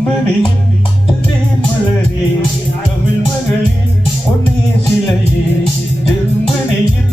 செம்மடியில் தேன் மலரே தமிழ் மகளில் ஒன்னே சிலையே. ஜெர்மனியில்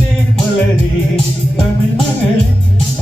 தேன் மலரே தமிழ் மகளில்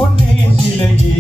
ஒன்னே சிலையே.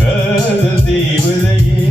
காதல் தேவதையே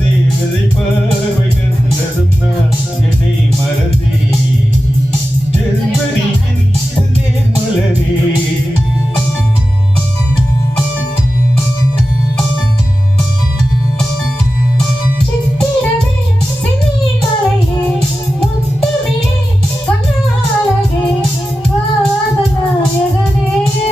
தேவதை பார்வை கண்டதும் நான் என்னை மறந்து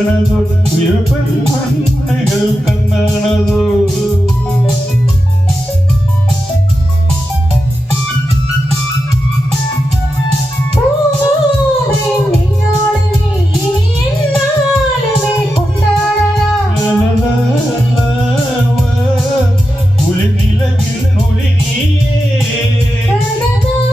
remember we were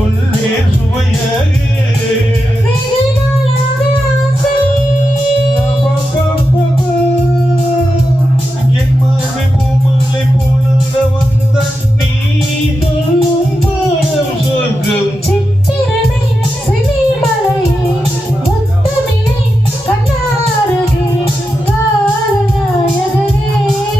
சொல்லே சுவையாக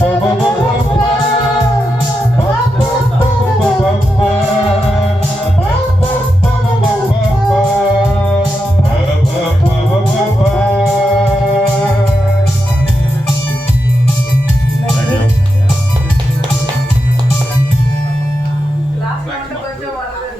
oh, oh, oh.